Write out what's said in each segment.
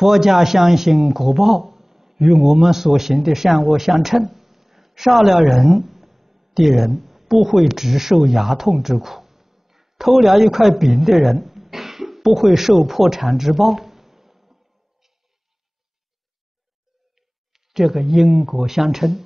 佛家相信果报与我们所行的善恶相称，杀了人的人不会只受牙痛之苦，偷了一块饼的人不会受破产之报。这个因果相称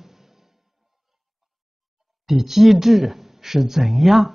的机制是怎样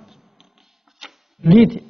立的？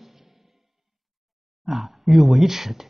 啊，与维持的？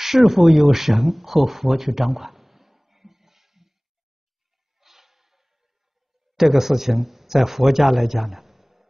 是否有神和佛去掌管？这个事情在佛家来讲呢，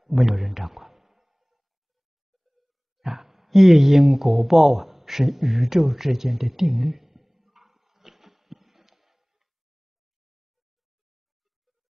没有人掌管。啊，业因果报啊，是宇宙之间的定律。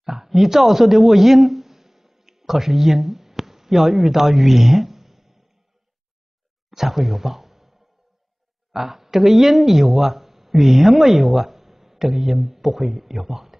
啊，你造作的恶因，可是因要遇到缘才会有报。啊，这个因有啊，缘没有啊，这个因不会有报的。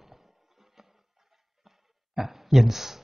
啊，因此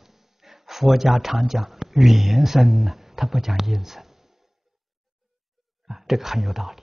佛家常讲缘生呢，他不讲因生。啊，这个很有道理。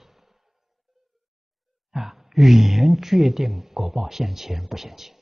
啊，缘决定果报现前不现前。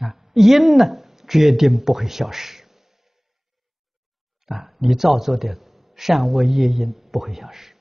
啊，因呢决定不会消失。啊，你造作的善恶业因不会消失。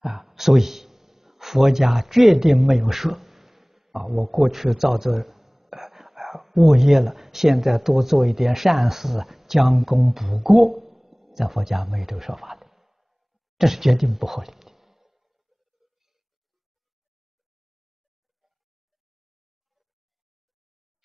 啊，所以佛家决定没有说，啊，我过去造作呃恶业了，现在多做一点善事，将功补过，在佛家没有这个说法的，这是决定不合理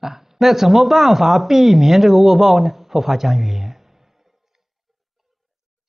的。啊，那怎么办法避免这个恶报呢？佛法讲语言，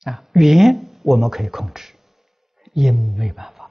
啊，缘我们可以控制，因没办法。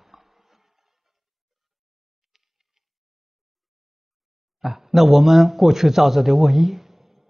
啊，那我们过去造作的恶业，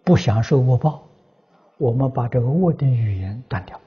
不享受恶报，我们把这个恶的语言断掉。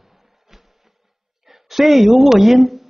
虽有恶因，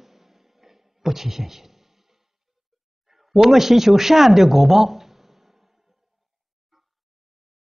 不起现行。我们祈求善的果报。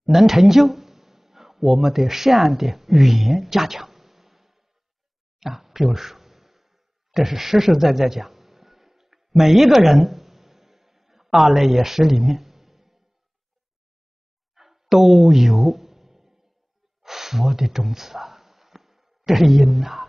能成就我们的善的语言加强啊，比如说，这是实实在在讲，每一个人阿赖耶识里面都有佛的种子啊，这是因呐，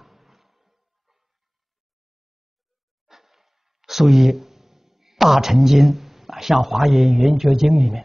所以大乘经啊，像华严圆觉经里面。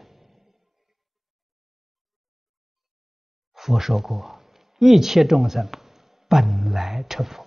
佛说过，一切众生本来成佛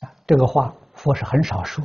啊，这个话佛是很少说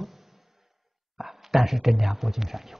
啊，但是这两部经上有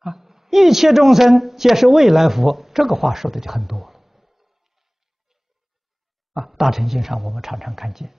啊，一切众生皆是未来佛，这个话说的就很多了啊。大乘经上我们常常看见，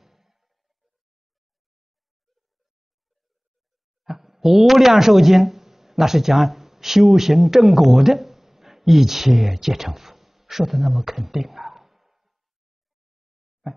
无量寿经那是讲。修行正果的，一切皆成佛，说的那么肯定啊！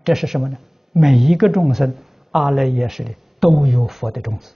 这是什么呢？每一个众生阿赖耶识里都有佛的种子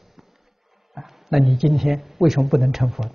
啊！那你今天为什么不能成佛呢？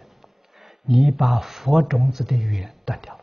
你把佛种子的缘断掉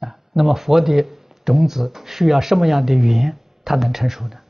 了啊！那么佛的种子需要什么样的缘，它能成熟呢？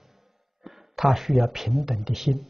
它需要平等的心。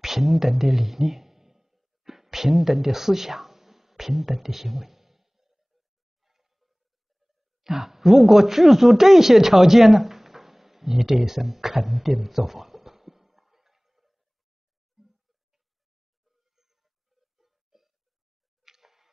平等的理念，平等的思想，平等的行为啊！如果具足这些条件呢，你这一生肯定做佛。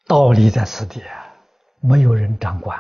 道理在此地啊，没有人掌管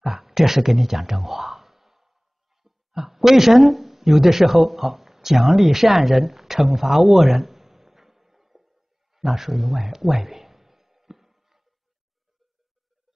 啊！这是跟你讲真话。啊，鬼神有的时候啊，奖励善人，惩罚恶人，那属于外外缘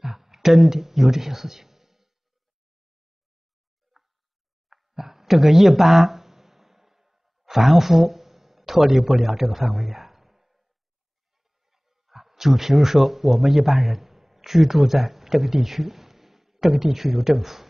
啊，真的有这些事情啊，这个一般凡夫脱离不了这个范围啊。啊，就比如说我们一般人居住在这个地区，这个地区有政府。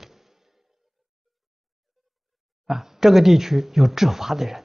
啊，这个地区有执法的人，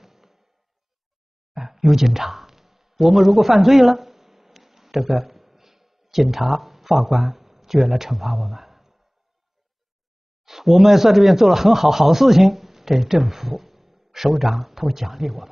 啊，有警察。我们如果犯罪了，这个警察、法官就要来惩罚我们。我们在这边做了很好好事情，这政府首长他会奖励我们。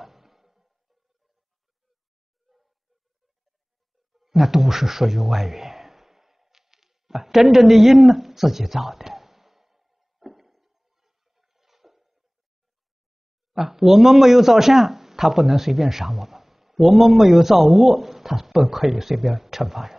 那都是属于外缘啊，真正的因呢，自己造的啊。我们没有造善，他不能随便赏我们；我们没有造恶，他不可以随便惩罚人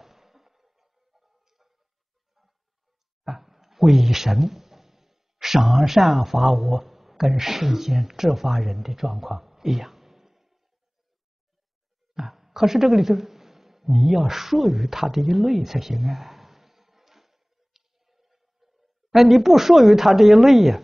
啊。鬼神赏善罚恶，跟世间执法人的状况一样啊。可是这个里头。你要属于他这一类才行啊！哎，你不属于他这一类呀，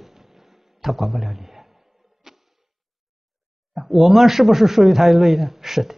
他管不了你。我们是不是属于他一类呢？是的。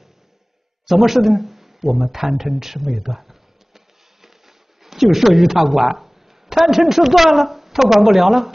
怎么是的呢？我们贪嗔痴没断，就属于他管。贪嗔痴断了，他管不了了。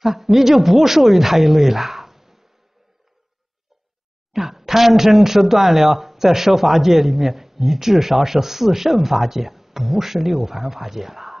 啊，你就不属于他一类了。啊，贪嗔痴断了，在十法界里面，你至少是四圣法界，不是六凡法界了。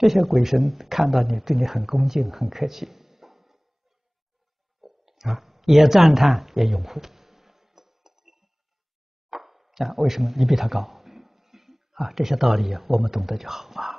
这些鬼神看到你，对你很恭敬、很客气，啊，也赞叹，也拥护。啊，为什么？你比他高，啊，这些道理我们懂得就好啊。